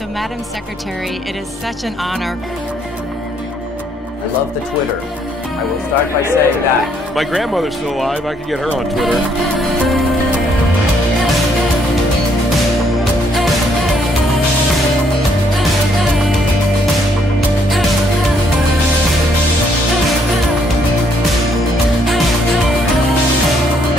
So, Madam Secretary, it is such an honor. I love the Twitter. I will start by saying that. My grandmother's still alive. I could get her on Twitter.